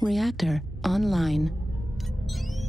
Reactor online.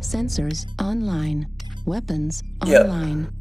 Sensors online. Weapons online.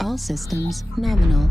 All systems nominal.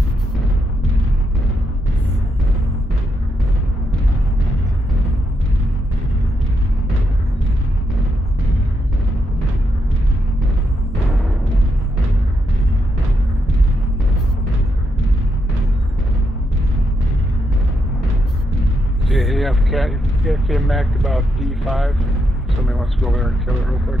AFK mech about D5. Somebody wants to go over there and kill it real quick.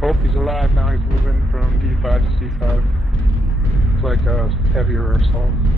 Hope he's alive now. He's moving from D5 to C5. It's like a heavier assault.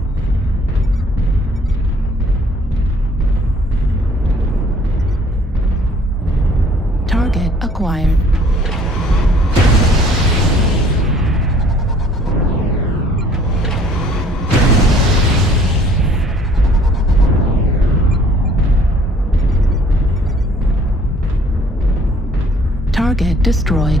Destroyed.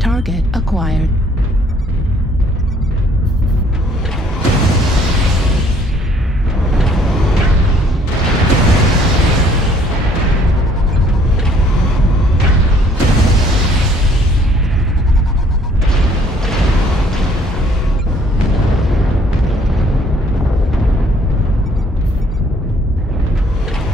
Target acquired.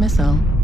Missile.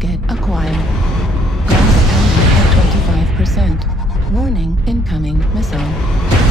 Target acquired. Power at 25%. Warning, incoming missile.